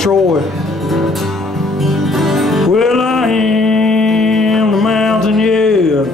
Troy. Well, I am the mountain, yeah,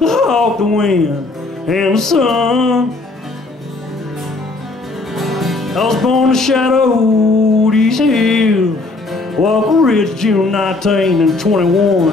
the hawk, the wind, and the sun. I was born to shadow these hills, walk the ridge June 19 and 21.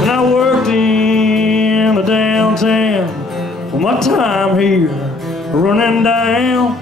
And I worked in the downtown my time here running down.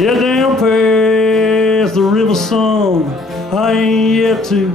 Yeah, down past the river song, I ain't yet to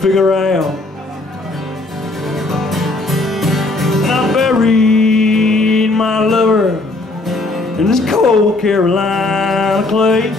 figure out. And I buried my lover in this cold Carolina clay.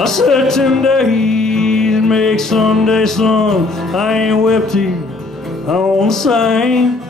I said ten days make Sunday sun. I ain't wept you the same.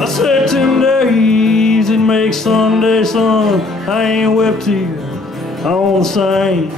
I said ten days and make Sunday sun. I ain't wept to you on the same.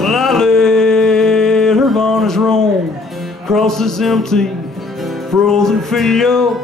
Well, I let her varnish roam across this empty, frozen field.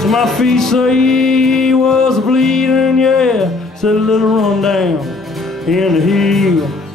To my feet say was bleeding, yeah, said a little run down in the hill.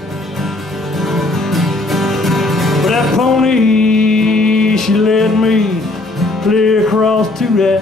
Pony, she led me clear across to that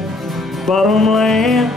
bottom land.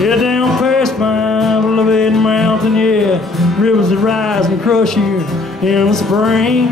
Yeah, down past my beloved mountain, yeah, rivers that rise and crush here in the spring.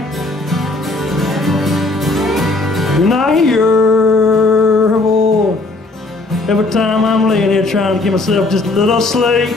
And I hear her voice every time I'm laying here trying to get myself just a little sleep.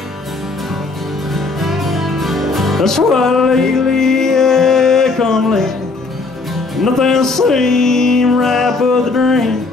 That's why lately, yeah, come lately, nothing seems right but the dream.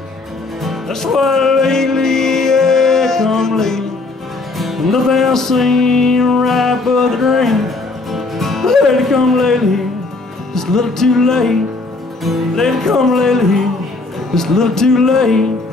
That's why lately, yeah, come lately, nothing seems right but the dream. Let it come lately, just a little too late. Let it come lately, just a little too late.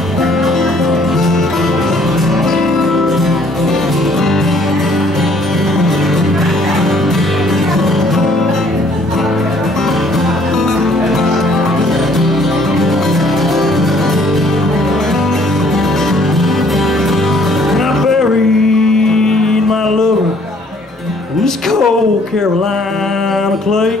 In this cold Carolina clay.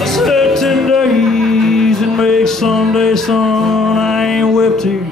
I said ten days and make Sunday sun. I ain't whipped here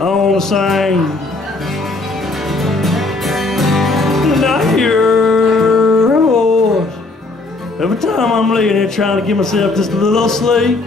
on the same. And I hear voice every time I'm laying here trying to give myself just a little sleep.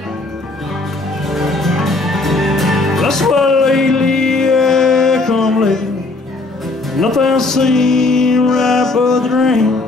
That's why lately, yeah, come lately, nothing seems right but the dream.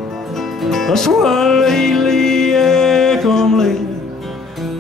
That's why lately, yeah, come lately,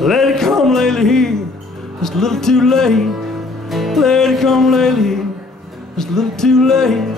let it come lately here, just a little too late. Let it come lately here, just a little too late.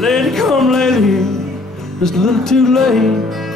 Let it come lately here, just a little too late.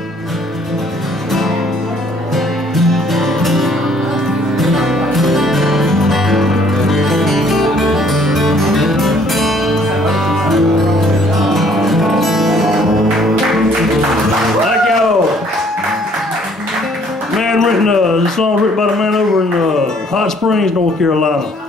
Song's written by the man over in uh, Hot Springs, North Carolina.